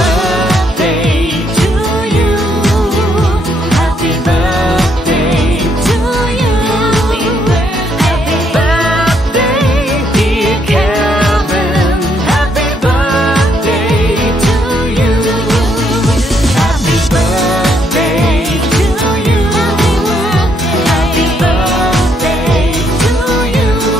Earth.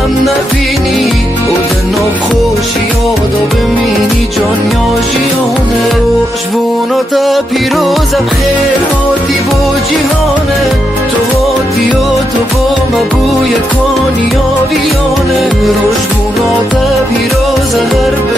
بازم نبینی اون ناخوشی ها دا بمینی جان یاشی آنه جوون و تا پیروزم خیر هاتی با جیهانه. تو هاتی و تو با مبوی کنی آویانه روشبون و تا پیروز هر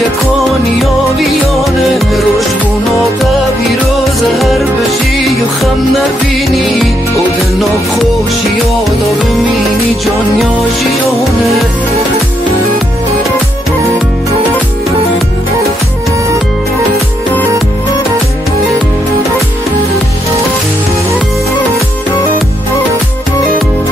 توی آویانه آبیانه رشبون آبی رو زهر بشی و خم نبینی. اول ناب خوشی آداب مینی جان یاشیانه